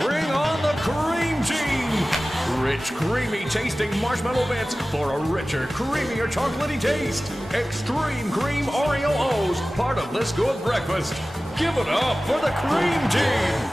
Bring on the Cream Team! Rich, creamy tasting marshmallow bits for a richer, creamier chocolatey taste. Extreme Cream Oreo O's, part of this good breakfast. Give it up for the Cream Team!